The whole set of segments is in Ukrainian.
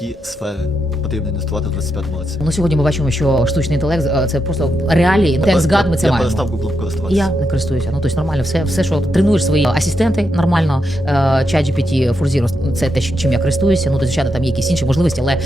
які сфери потрібно інвестувати в 25-му році. Ну сьогодні ми бачимо, що штучний інтелект е, це просто реалії. Текст гад ми це я маємо. перестав Google користуватися. Я не користуюся. Ну тобто нормально, все, все, що тренуєш свої асистенти, нормально. Е, ChatGPT, Full це те, чим я користуюся. Ну то звичайно, там є якісь інші можливості, але е,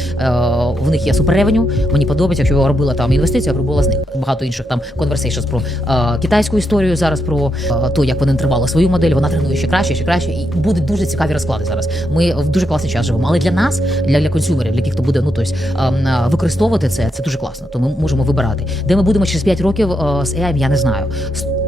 в них є суперревеню. Мені подобається, якщо я робила там інвестицію, я робила з них багато інших там conversations про е, китайську історію зараз про то, як вони тривали свою модель. Вона тренує ще краще, ще краще, і будуть дуже цікаві розклади зараз. Ми в дуже класний час живемо. Але для нас, для, для консюмерів, для тих, хто буде ну е, використовувати це, це дуже класно. То ми можемо вибирати, де ми будемо через 5 років з AI, я не знаю.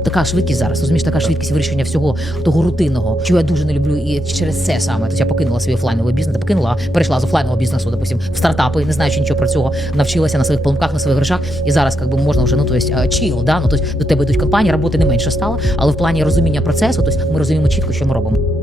Така швидкість зараз, розумієш, така швидкість вирішення всього того рутинного, що я дуже не люблю, і через це саме. Тобто я покинула свій офлайновий бізнес, покинула, перейшла з офлайнового бізнесу, допустим, в стартапи, не знаючи нічого про цього, навчилася на своїх помилках, на своїх грошах. І зараз як би можна вже ну то есть, чіл, да? ну тобто до тебе йдуть компанії, роботи не менше стало, але в плані розуміння процесу, тобто ми розуміємо чітко, що ми робимо.